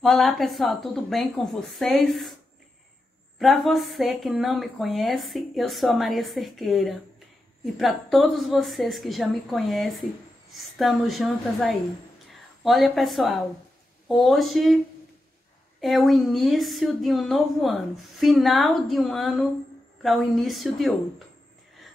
Olá pessoal, tudo bem com vocês? Para você que não me conhece, eu sou a Maria Cerqueira. E para todos vocês que já me conhecem, estamos juntas aí. Olha pessoal, hoje é o início de um novo ano, final de um ano para o início de outro.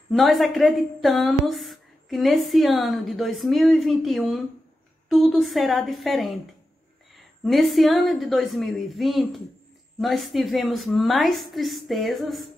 Nós acreditamos que nesse ano de 2021 tudo será diferente. Nesse ano de 2020, nós tivemos mais tristezas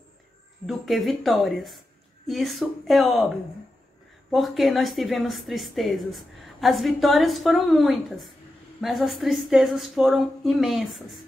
do que vitórias. Isso é óbvio. Porque nós tivemos tristezas. As vitórias foram muitas, mas as tristezas foram imensas.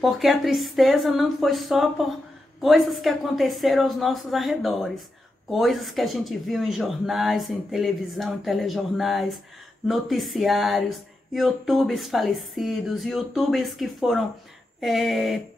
Porque a tristeza não foi só por coisas que aconteceram aos nossos arredores, coisas que a gente viu em jornais, em televisão, em telejornais, noticiários youtubers falecidos, youtubers que foram, é,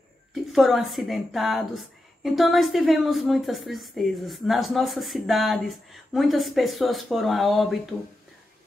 foram acidentados. Então nós tivemos muitas tristezas. Nas nossas cidades, muitas pessoas foram a óbito.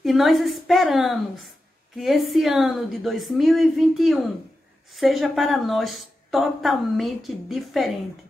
E nós esperamos que esse ano de 2021 seja para nós totalmente diferente.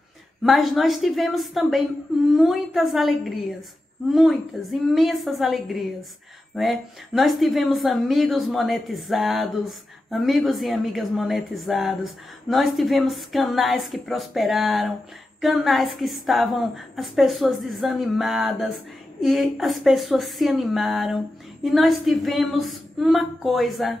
Mas nós tivemos também muitas alegrias, muitas, imensas alegrias. É? Nós tivemos amigos monetizados, amigos e amigas monetizados, nós tivemos canais que prosperaram, canais que estavam as pessoas desanimadas e as pessoas se animaram. E nós tivemos uma coisa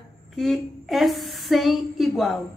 que é sem igual.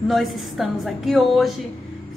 Nós estamos aqui hoje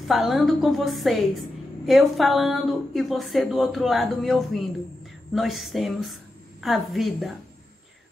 falando com vocês eu falando e você do outro lado me ouvindo. Nós temos a vida.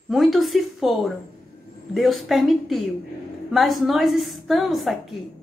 Muitos se foram, Deus permitiu, mas nós estamos aqui.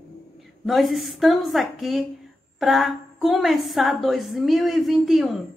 Nós estamos aqui para começar 2021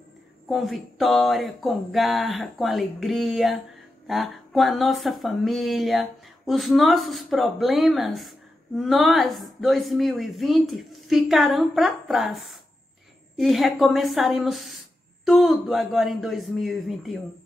com vitória, com garra, com alegria, tá? com a nossa família. Os nossos problemas, nós, 2020, ficarão para trás e recomeçaremos tudo agora em 2021.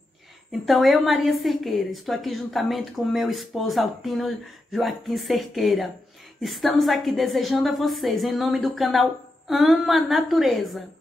Então, eu, Maria Cerqueira, estou aqui juntamente com meu esposo Altino Joaquim Cerqueira. Estamos aqui desejando a vocês, em nome do canal Amo a Natureza,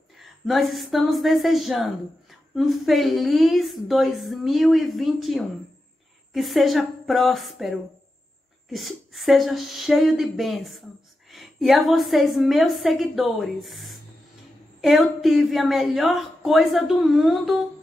nós estamos desejando um feliz 2021, que seja próspero, que seja cheio de bênçãos. E a vocês, meus seguidores, eu tive a melhor coisa do mundo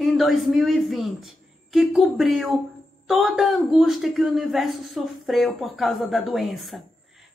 em 2020, que cobriu toda a angústia que o universo sofreu por causa da doença,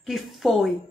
que foi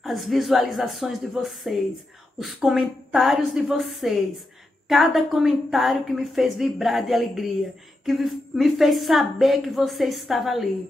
as visualizações de vocês, os comentários de vocês, cada comentário que me fez vibrar de alegria, que me fez saber que você estava ali.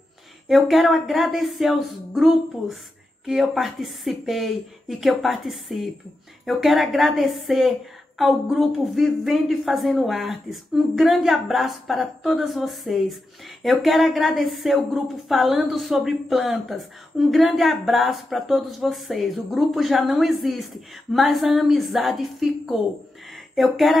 Eu quero agradecer aos grupos que eu participei e que eu participo. Eu quero agradecer ao grupo Vivendo e Fazendo Artes. Um grande abraço para todas vocês. Eu quero agradecer o grupo Falando sobre Plantas. Um grande abraço para todos vocês. O grupo já não existe, mas a amizade ficou. Eu quero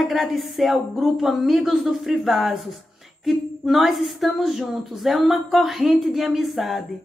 agradecer ao grupo Amigos do Frivasos, que nós estamos juntos. É uma corrente de amizade.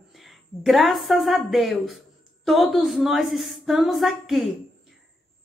Graças a Deus, todos nós estamos aqui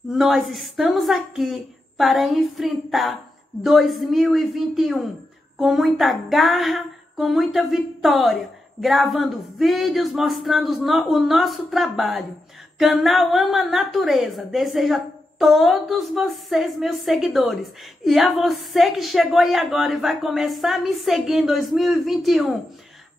nós estamos aqui para enfrentar 2021 com muita garra, com muita vitória, gravando vídeos mostrando o nosso trabalho. Canal Ama Natureza deseja todos vocês, meus seguidores, e a você que chegou aí agora e vai começar a me seguir em 2021.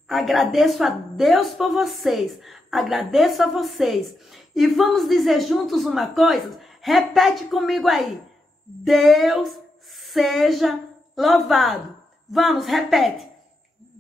Agradeço a Deus por vocês, agradeço a vocês. E vamos dizer juntos uma coisa? Repete comigo aí. Deus seja louvado. Vamos, repete.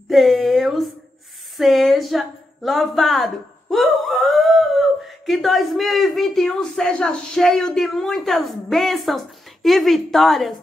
Deus seja louvado. Uhul! Que 2021 seja cheio de muitas bênçãos e vitórias.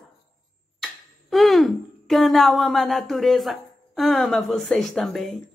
Hum, canal Ama a Natureza ama vocês também.